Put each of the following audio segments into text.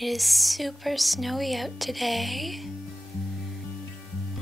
It is super snowy out today.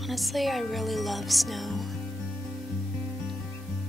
Honestly, I really love snow.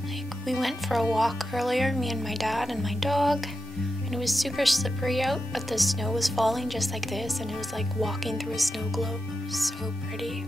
Like, we went for a walk earlier, me and my dad and my dog, and it was super slippery out, but the snow was falling just like this, and it was like walking through a snow globe. So pretty.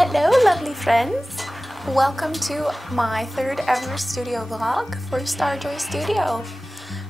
Hello, lovely friends. Welcome to my third ever studio vlog for Starjoy Studio.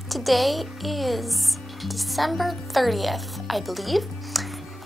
Today is December 30th, I believe,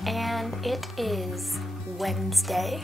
and it is Wednesday.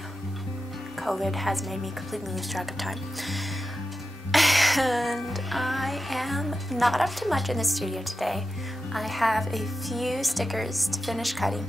COVID has made me completely lose track of time. And I am not up to much in the studio today. I have a few stickers to finish cutting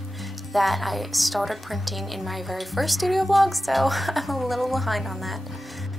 that I started printing in my very first studio vlog, so I'm a little behind on that.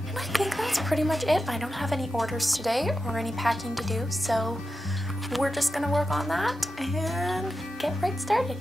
And I think that's pretty much it. I don't have any orders today or any packing to do, so we're just gonna work on that and get right started.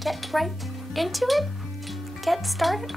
Get right into it, get started.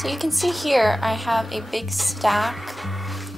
So you can see here I have a big stack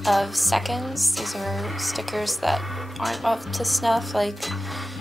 of seconds. These are stickers that aren't up to snuff. Like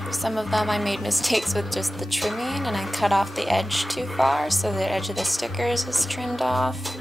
some of them I made mistakes with just the trimming and I cut off the edge too far so the edge of the stickers is trimmed off.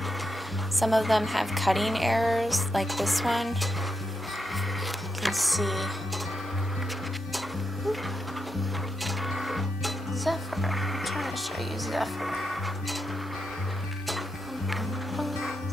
Some of them have cutting errors like this one. You can see Zephyr. I'm trying to show you Zephyr.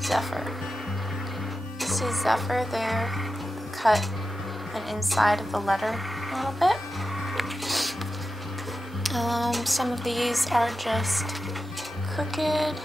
Zephyr. You see Zephyr there, cut an inside of the letter a little bit. Um, some of these are just crooked.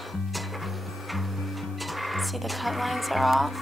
See the cut lines are off.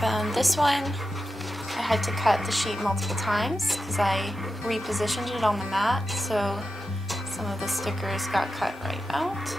Um, this one, I had to cut the sheet multiple times because I repositioned it on the mat, so some of the stickers got cut right out.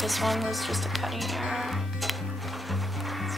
This one was just a cutting error.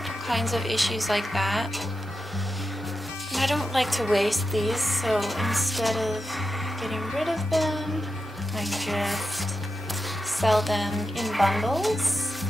All kinds of issues like that. And I don't like to waste these, so instead of getting rid of them, I just sell them in bundles.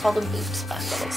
Call them Boops bundles.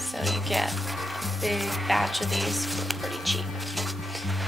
So you get a big batch of these for pretty cheap.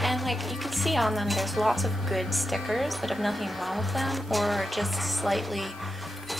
And like you can see on them, there's lots of good stickers that have nothing wrong with them or just slightly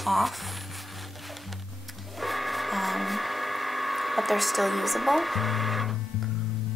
off. Um, but they're still usable.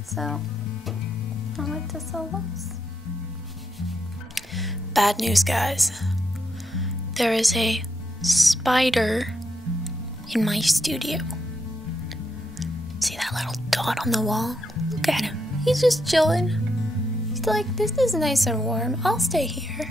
So I like to sell those. Bad news, guys. There is a spider in my studio. See that little dot on the wall? Look at him. He's just chilling. He's like, this is nice and warm. I'll stay here.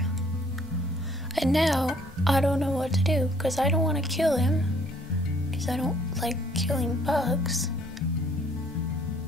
And now I don't know what to do because I don't want to kill him because I don't like killing bugs.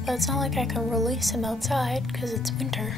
But it's not like I can release him outside because it's winter.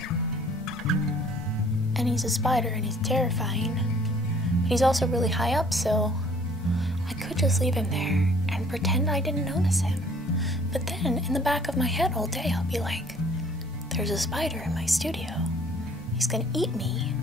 And he's a spider and he's terrifying. He's also really high up, so I could just leave him there and pretend I didn't notice him. But then in the back of my head all day, I'll be like, there's a spider in my studio. He's gonna eat me.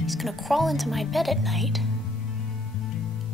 He's gonna crawl into my bed at night,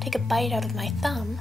take a bite out of my thumb,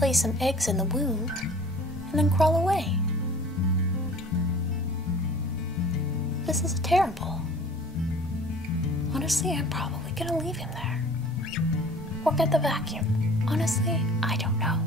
lay some eggs in the wound, and then crawl away. This is terrible. Honestly, I'm probably gonna leave him there. Or get the vacuum. Honestly, I don't know.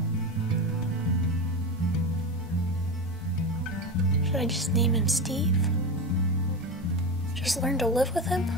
Should I just name him Steve? Just learn to live with him?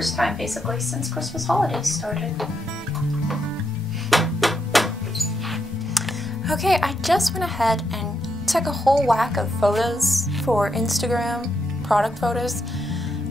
First time basically since Christmas holidays started. Okay, I just went ahead and took a whole whack of photos for Instagram, product photos,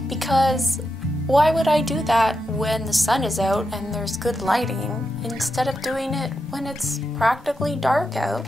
because why would I do that when the sun is out and there's good lighting instead of doing it when it's practically dark out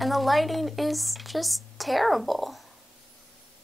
and the lighting is just terrible?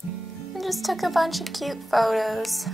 I just took a bunch of cute photos.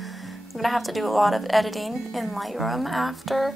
I'm gonna have to do a lot of editing in Lightroom after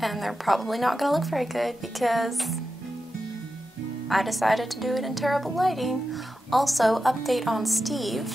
and they're probably not gonna look very good because I decided to do it in terrible lighting. Also, update on Steve.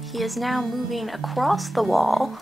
He is now moving across the wall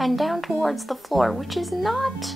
and down towards the floor, which is not,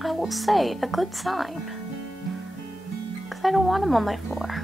I will say, a good sign. Because I don't want him on my floor.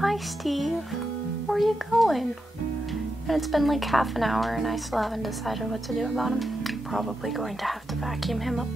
Hi, Steve. Where are you going? And it's been like half an hour and I still haven't decided what to do about him. I'm probably going to have to vacuum him up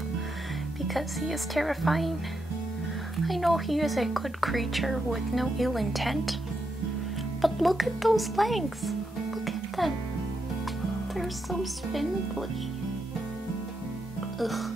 because he is terrifying. I know he is a good creature with no ill intent. But look at those legs. Look at them. They're so spindly. Ugh.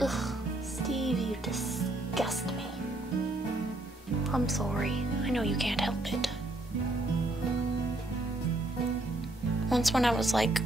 Ugh. Steve, you disgust me. I'm sorry. I know you can't help it. Once when I was like,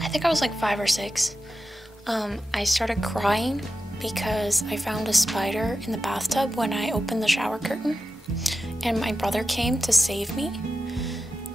I think I was like five or six, um, I started crying because I found a spider in the bathtub when I opened the shower curtain. And my brother came to save me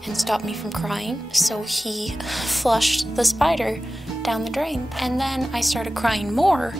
and stop me from crying. So he flushed the spider down the drain. And then I started crying more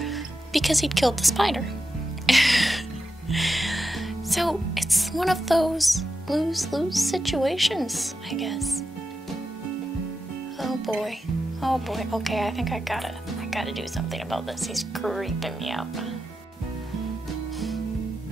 because he'd killed the spider. so it's one of those lose lose situations, I guess. Oh boy. Oh boy. Okay, I think I gotta I gotta do something about this. He's creeping me out.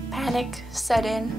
Panic set in,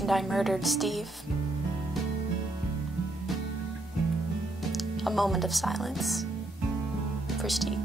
and I murdered Steve. A moment of silence for Steve.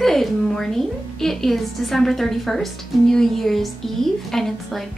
Good morning. It is December 31st, New Year's Eve, and it's like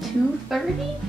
2.30?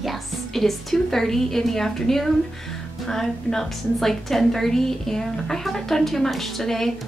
Yes, it is 2.30 in the afternoon. I've been up since like 10.30 and I haven't done too much today.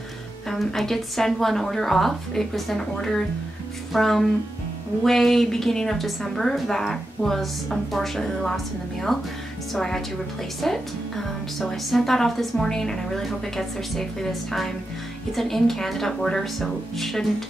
Um, I did send one order off. It was an order from way beginning of December that was unfortunately lost in the mail so I had to replace it. Um, so I sent that off this morning and I really hope it gets there safely this time. It's an in Canada order so shouldn't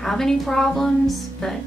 have any problems but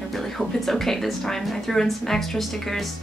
I really hope it's okay this time. I threw in some extra stickers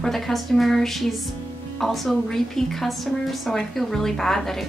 for the customer. She's also repeat customer, so I feel really bad that it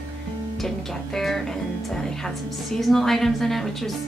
didn't get there and uh, it had some seasonal items in it, which was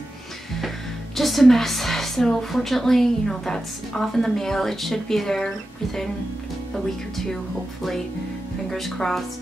just a mess. So fortunately, you know, that's off in the mail. It should be there within a week or two, hopefully. Fingers crossed.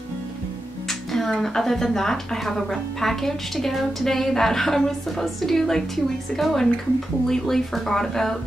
Um, other than that, I have a rep package to get out today that I was supposed to do like two weeks ago and completely forgot about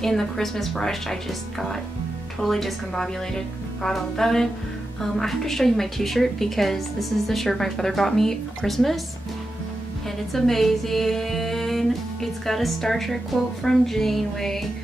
in the Christmas rush. I just got totally discombobulated, forgot all about it. Um, I have to show you my t-shirt because this is the shirt my brother got me for Christmas and it's amazing. It's got a Star Trek quote from Janeway.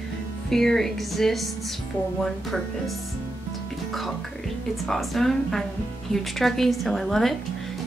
Fear exists for one purpose, to be conquered. It's awesome. I'm huge Trekkie, so I love it.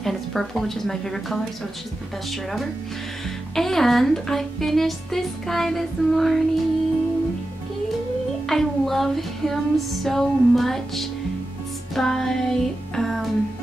And it's purple, which is my favorite color, so it's just the best shirt ever. And I finished this guy this morning. I love him so much. It's by, um,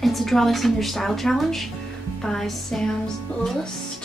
it's a Draw This in Your Style Challenge by Sam's Illust.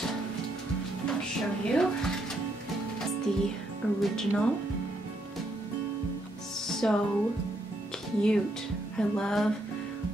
Show you. It's the original. So cute. I love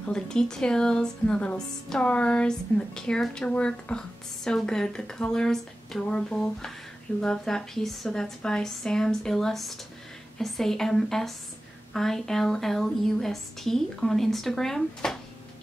all the details and the little stars and the character work. Oh, it's so good. The colors, adorable. I love that piece. So that's by Sam's Illust, S-A-M-S-I-L-L-U-S-T on Instagram.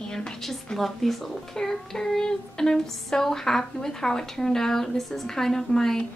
And I just love these little characters and I'm so happy with how it turned out. This is kind of my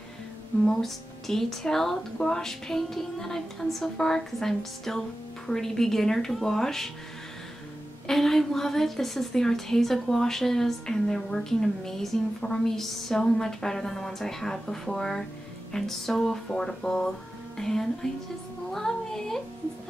most detailed gouache painting that I've done so far because I'm still pretty beginner to gouache. And I love it. This is the Arteza gouaches and they're working amazing for me. So much better than the ones I had before and so affordable. And I just love it. It's.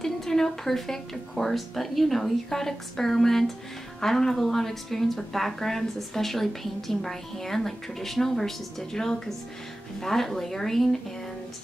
Didn't turn out perfect, of course, but you know, you gotta experiment. I don't have a lot of experience with backgrounds, especially painting by hand, like traditional versus digital, because I'm bad at layering and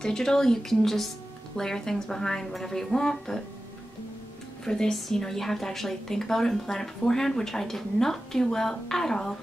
digital you can just layer things behind whenever you want, but for this, you know, you have to actually think about it and plan it beforehand, which I did not do well at all.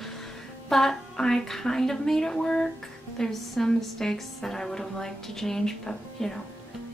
But I kind of made it work. There's some mistakes that I would have liked to change, but you know,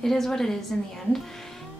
it is what it is in the end.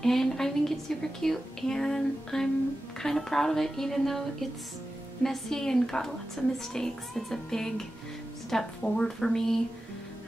And I think it's super cute and I'm kind of proud of it even though it's messy and got lots of mistakes. It's a big step forward for me,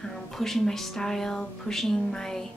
um, pushing my style, pushing my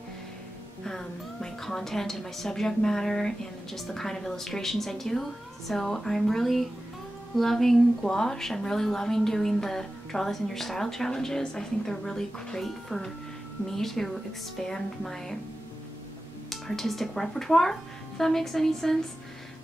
um, my content and my subject matter and just the kind of illustrations I do. So I'm really loving gouache. I'm really loving doing the Draw This in Your Style challenges. I think they're really great for me to expand my artistic repertoire, if that makes any sense.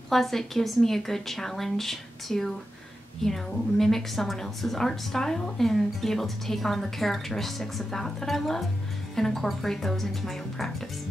Plus it gives me a good challenge to, you know, mimic someone else's art style and be able to take on the characteristics of that that I love and incorporate those into my own practice.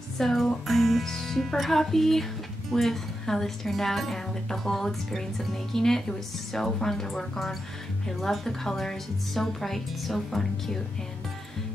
So I'm super happy with how this turned out and with the whole experience of making it. It was so fun to work on. I love the colors. It's so bright, so fun and cute and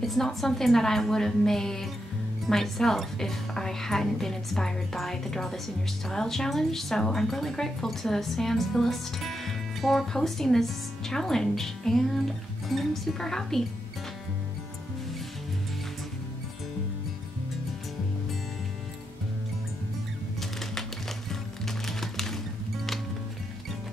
it's not something that I would have made myself if I hadn't been inspired by the Draw This in Your Style challenge. So I'm really grateful to Sam's Illust for posting this challenge and I'm super happy.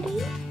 Buddy.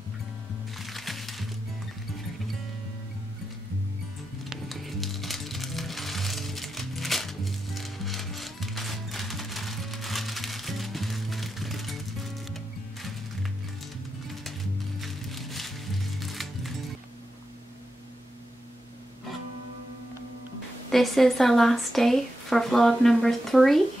This is our last day for vlog number three.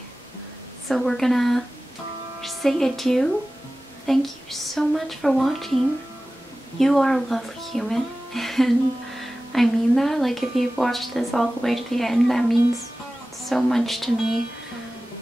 So we're gonna say adieu. Thank you so much for watching. You are a lovely human and I mean that. Like if you've watched this all the way to the end, that means so much to me.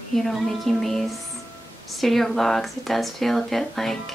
You know, making these studio vlogs, it does feel a bit like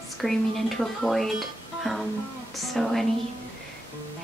screaming into a void. Um, so any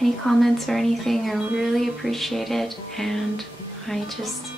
any comments or anything are really appreciated and I just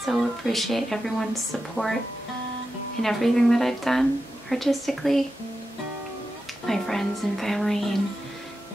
so appreciate everyone's support in everything that I've done artistically. My friends and family and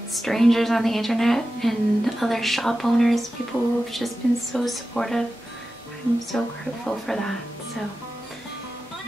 strangers on the internet and other shop owners, people who've just been so supportive. I'm so grateful for that. So,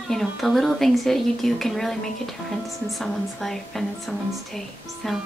you know, the little things that you do can really make a difference in someone's life and in someone's day. So,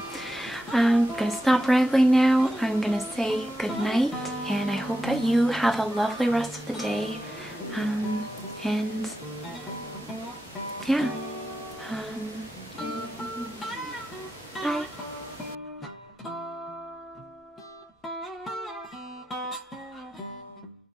I'm gonna stop rambling now. I'm gonna say good night and I hope that you have a lovely rest of the day. Um, and yeah.